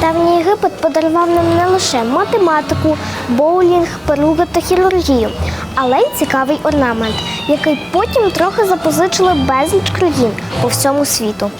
Давній Єгипет подарував нам не лише математику, боулінг, перуги та хірургію, але й цікавий орнамент, який потім трохи запозичили безліч країн по всьому світу.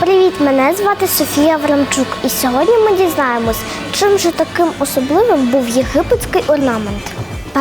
Привіт, мене звати Софія Врамчук, і сьогодні ми дізнаємось, чим же таким особливим був єгипетський орнамент.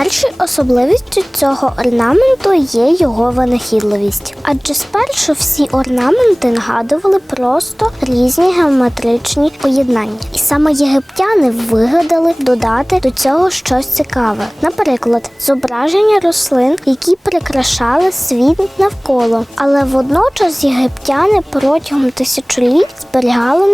Першою особливістю цього орнаменту є його винахідливість. Адже спершу всі орнаменти нагадували просто різні геометричні поєднання. І саме єгиптяни вигадали додати до цього щось цікаве. Наприклад, зображення рослин, які прикрашали світ навколо. Але водночас єгиптяни протягом тисячоліть зберігали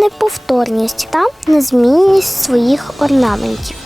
неповторність та незмінність своїх орнаментів.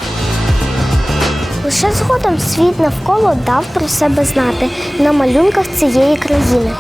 Лише згодом світ навколо дав про себе знати на малюнках цієї країни.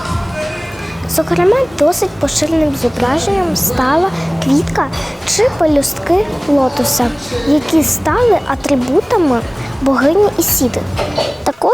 Зокрема, досить поширеним зображенням стала квітка чи пелюстки лотоса, які стали атрибутами богині Ісіди.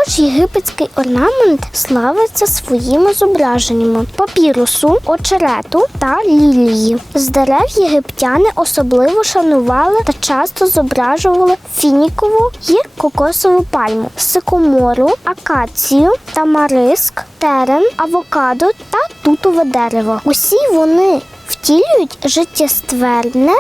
Також єгипетський орнамент славиться своїми зображеннями папірусу, очерету та лілії. З дерев єгиптяни особливо шанували та часто зображували фінікову і кокосову пальму, сикомору, акацію, тамариск, терен, авокадо та тутове дерево. Усі вони втілюють життєстверне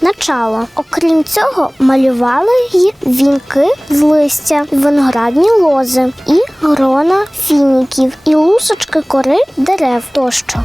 начало. Окрім цього, малювали й вінки з листя, виноградні лози, і грона фініків, і лусочки кори дерев тощо.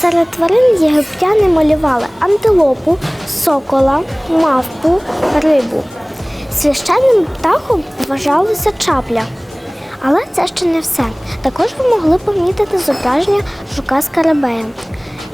Серед тварин єгиптяни малювали антилопу, сокола, мавпу, рибу. Священним птахом вважалася чапля. Але це ще не все. Також ви могли помітити зображення жука Скарабея,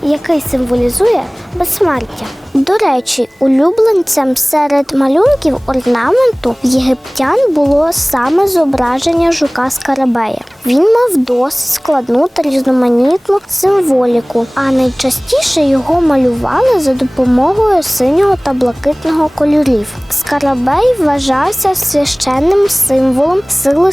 який символізує безсмертя. До речі, улюбленцем серед малюнків орнаменту в єгиптян було саме зображення жука Скарабея. Він мав досить складну та різноманітну символіку, а найчастіше його малювали за допомогою синього та блакитного кольорів. Скарабей вважався священним символом сили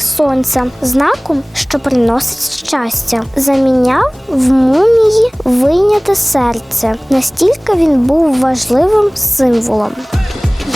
сонця, знаком, що приносить щастя. Заміняв в мумії вийняте серце. Настільки він був важливим символом.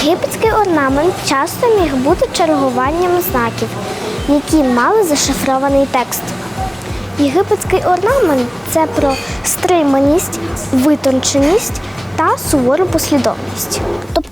Єгипетський орнамент часто міг бути чергуванням знаків, які мали зашифрований текст. Єгипетський орнамент це про стриманість, витонченість та сувору послідовність.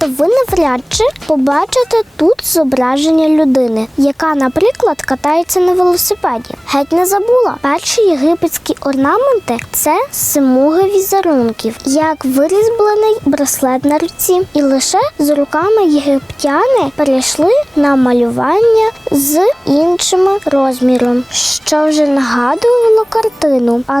Тобто ви навряд чи побачите тут зображення людини, яка, наприклад, катається на велосипеді. Геть не забула. Перші єгипетські орнаменти це смуги візерунків, як вирізблений браслет на руці. І лише з руками єгиптяни перейшли на малювання з іншим розміром, що вже нагадувало картину, а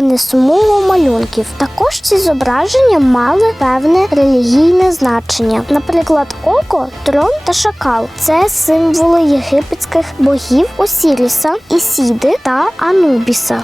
не смугу малюнків. Також ці зображення мали певне релігійне значення. Наприклад, око, трон та шакал це символи єгипетських богів Осіріса, Ісіди та Анубіса.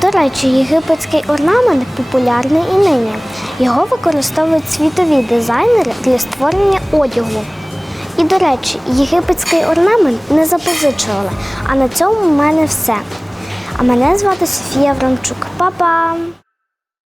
До речі, єгипетський орнамент популярний і нині. Його використовують світові дизайнери для створення одягу. І до речі, єгипетський орнамент не запозичували. А на цьому в мене все. А мене звати Софія Врамчук. Па-па!